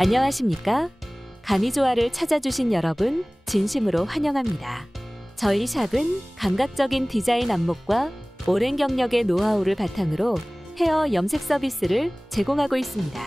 안녕하십니까? 가미조화를 찾아주신 여러분 진심으로 환영합니다. 저희 샵은 감각적인 디자인 안목과 오랜 경력의 노하우를 바탕으로 헤어 염색 서비스를 제공하고 있습니다.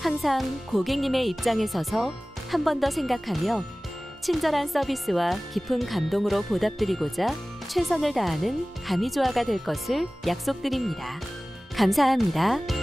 항상 고객님의 입장에 서서 한 번 더 생각하며 친절한 서비스와 깊은 감동으로 보답드리고자 최선을 다하는 가미조화가 될 것을 약속드립니다. 감사합니다.